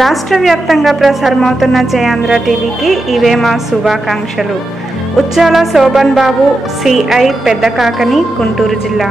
రాష్ట్ర వ్యాప్తంగా ప్రసారమవుతున్న జయాంధ్ర టీవీకి ఇవే మా శుభాకాంక్షలు. ఉచ్చాల శోభన్ బాబు సిఐ పెద్ద కాకని గుంటూరు జిల్లా.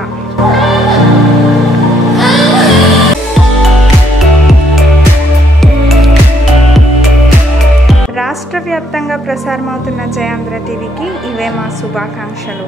రాష్ట్ర వ్యాప్తంగా ప్రసారమవుతున్న జయాంధ్ర టీవీకి ఇవే మా శుభాకాంక్షలు.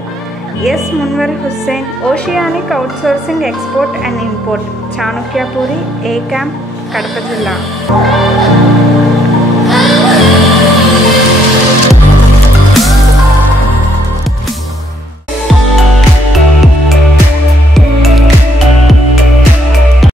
S Munwar Hussain oceanic outsourcing export and import Chanakyapuri A camp Kadapa